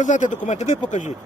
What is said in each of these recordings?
показати документи, ви покажіть.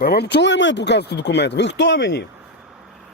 А вам чого я маю показувати документи? Ви хто мені?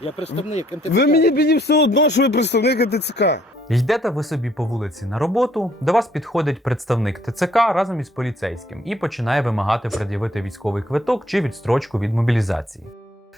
Я представник МТЦ. Ви мені мені все одно, що ви представник ТЦК. Йдете ви собі по вулиці на роботу, до вас підходить представник ТЦК разом із поліцейським і починає вимагати пред'явити військовий квиток чи відстрочку від мобілізації.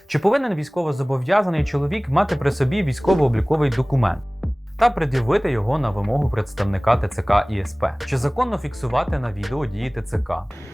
Чи повинен військовозобов'язаний чоловік мати при собі військово-обліковий документ та пред'явити його на вимогу представника ТЦК і СП? Чи законно фіксувати на відео дії ТЦК?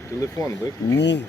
Телефон виключив. Ні.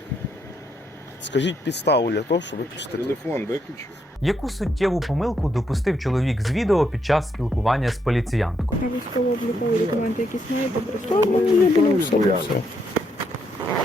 Скажіть підставу для того, щоб виключити. Телефон виключив. Яку суттєву помилку допустив чоловік з відео під час спілкування з поліціянткою? Документи якісь маєте собі?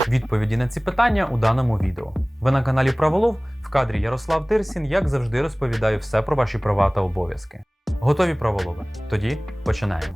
Відповіді на ці питання у даному відео. Ви на каналі Праволов в кадрі Ярослав Тирсін, як завжди, розповідаю все про ваші права та обов'язки. Готові праволови? Тоді починаємо.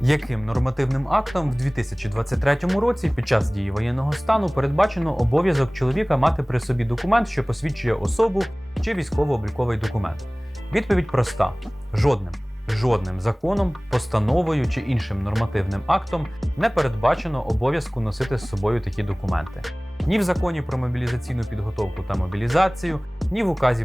Яким нормативним актом в 2023 році під час дії воєнного стану передбачено обов'язок чоловіка мати при собі документ, що посвідчує особу чи військово-обліковий документ? Відповідь проста: жодним. Жодним законом, постановою чи іншим нормативним актом не передбачено обов'язку носити з собою такі документи. Ні в законі про мобілізаційну підготовку та мобілізацію, ні в указі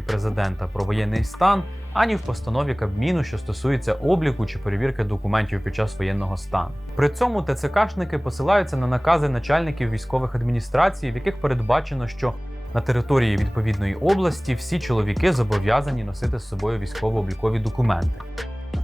президента про воєнний стан, ані в постанові Кабміну, що стосується обліку чи перевірки документів під час воєнного стану. При цьому ТЦКшники посилаються на накази начальників військових адміністрацій, в яких передбачено, що на території відповідної області всі чоловіки зобов'язані носити з собою військово-облікові документи.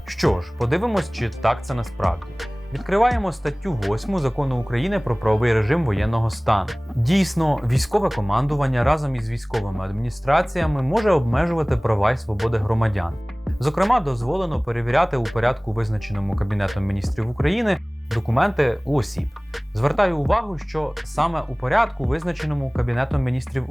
Що ж, подивимось, чи так це насправді. Відкриваємо статтю 8 закону України про правовий режим воєнного стану. Дійсно, військове командування разом із військовими адміністраціями може обмежувати права і свободи громадян. Зокрема, дозволено перевіряти у порядку, визначеному Кабінетом міністрів України, документи у осіб. Звертаю увагу, що саме у порядку, визначеному Кабінетом міністрів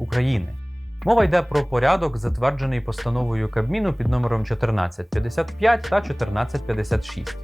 України. Мова йде про порядок, затверджений постановою Кабміну під номером 1455 та 1456.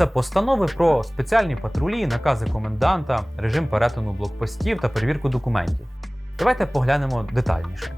Це постанови про спеціальні патрулі, накази коменданта, режим перетину блокпостів та перевірку документів. Давайте поглянемо детальніше.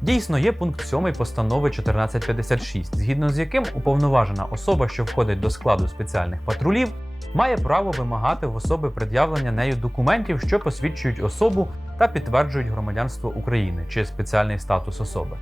Дійсно, є пункт 7 постанови 1456, згідно з яким уповноважена особа, що входить до складу спеціальних патрулів, має право вимагати в особи пред'явлення нею документів, що посвідчують особу та підтверджують громадянство України чи спеціальний статус особи.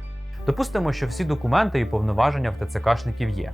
Допустимо, що всі документи і повноваження в ТЦКшників є.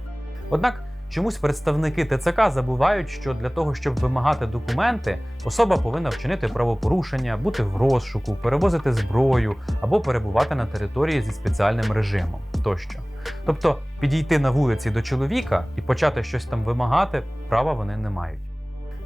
Однак чомусь представники ТЦК забувають, що для того, щоб вимагати документи, особа повинна вчинити правопорушення, бути в розшуку, перевозити зброю або перебувати на території зі спеціальним режимом тощо. Тобто підійти на вулиці до чоловіка і почати щось там вимагати, права вони не мають.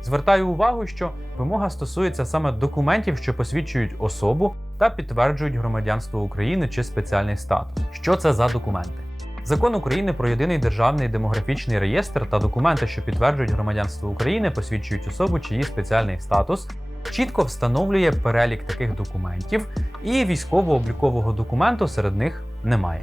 Звертаю увагу, що вимога стосується саме документів, що посвідчують особу та підтверджують громадянство України чи спеціальний статус. Що це за документи? Закон України про єдиний державний демографічний реєстр та документи, що підтверджують громадянство України, посвідчують особу чи її спеціальний статус, чітко встановлює перелік таких документів, і військово-облікового документу серед них немає.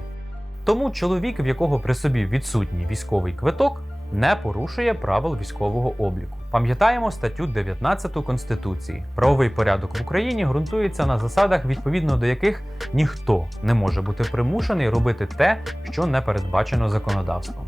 Тому чоловік, в якого при собі відсутній військовий квиток, не порушує правил військового обліку. Пам'ятаємо статтю 19 Конституції. Правовий порядок в Україні ґрунтується на засадах, відповідно до яких ніхто не може бути примушений робити те, що не передбачено законодавством.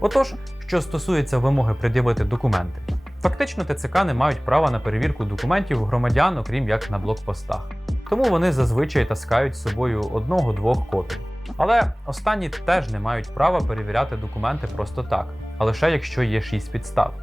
Отож, що стосується вимоги пред'явити документи, фактично ТЦК не мають права на перевірку документів громадян, окрім як на блокпостах. Тому вони зазвичай таскають з собою одного-двох копій. Але останні теж не мають права перевіряти документи просто так, а лише якщо є шість підстав.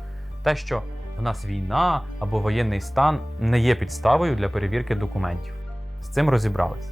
Те, що в нас війна або воєнний стан не є підставою для перевірки документів. З цим розібрались.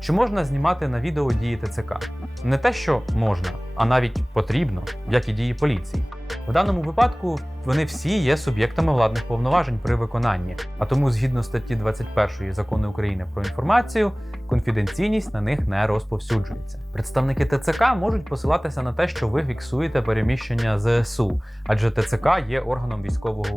Чи можна знімати на відео дії ТЦК? Не те, що можна, а навіть потрібно, як і дії поліції. В даному випадку вони всі є суб'єктами владних повноважень при виконанні, а тому, згідно статті 21 закону України про інформацію, конфіденційність на них не розповсюджується. Представники ТЦК можуть посилатися на те, що ви фіксуєте переміщення ЗСУ, адже ТЦК є органом військового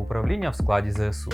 управління в складі ЗСУ.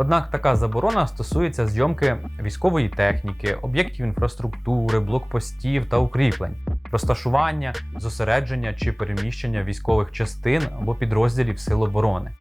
Однак така заборона стосується зйомки військової техніки, об'єктів інфраструктури, блокпостів та укріплень, розташування, зосередження чи переміщення військових частин або підрозділів Сил оборони.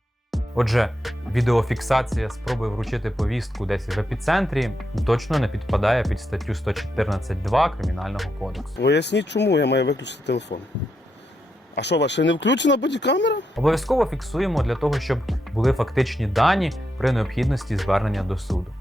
Отже, відеофіксація спроби вручити повістку десь в епіцентрі точно не підпадає під статтю 114.2 Кримінального кодексу. Поясніть, чому я маю виключити телефон. А що, у вас ще не включена бодікамера? Обов'язково фіксуємо для того, щоб були фактичні дані при необхідності звернення до суду.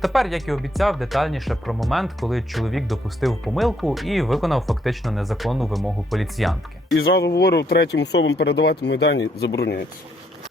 Тепер, як і обіцяв, детальніше про момент, коли чоловік допустив помилку і виконав фактично незаконну вимогу поліціянтки. І зразу говорю, третім особам передавати мої дані забороняється.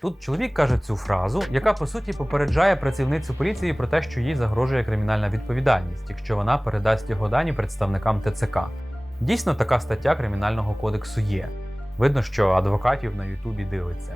Тут чоловік каже цю фразу, яка по суті попереджає працівницю поліції про те, що їй загрожує кримінальна відповідальність, якщо вона передасть його дані представникам ТЦК. Дійсно, така стаття кримінального кодексу є. Видно, що адвокатів на Ютубі дивиться.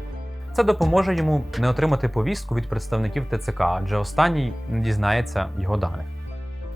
Це допоможе йому не отримати повістку від представників ТЦК, адже останній не дізнається його даних.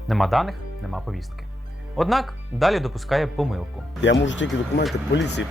Нема даних, нема повістки. Однак далі допускає помилку. Я можу тільки документи поліції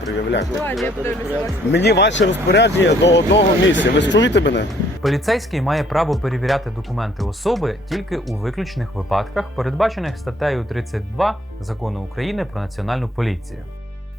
вас. Мені ваші розпорядження до одного місця. Ви чуєте мене? Поліцейський має право перевіряти документи особи тільки у виключних випадках, передбачених статтею 32 закону України про національну поліцію.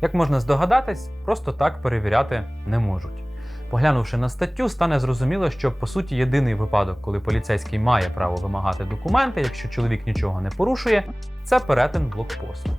Як можна здогадатись, просто так перевіряти не можуть. Поглянувши на статтю, стане зрозуміло, що по суті єдиний випадок, коли поліцейський має право вимагати документи, якщо чоловік нічого не порушує, це перетин блокпосту.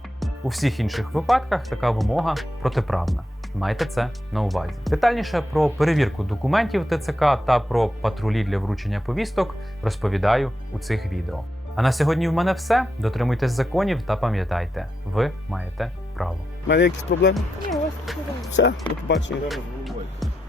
У всіх інших випадках така вимога протиправна. Майте це на увазі. Детальніше про перевірку документів ТЦК та про патрулі для вручення повісток розповідаю у цих відео. А на сьогодні в мене все. Дотримуйтесь законів та пам'ятайте, ви маєте право. У мене якісь проблеми? Ні, у вас все. Все, до побачення.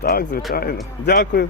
Так, звичайно. Дякую.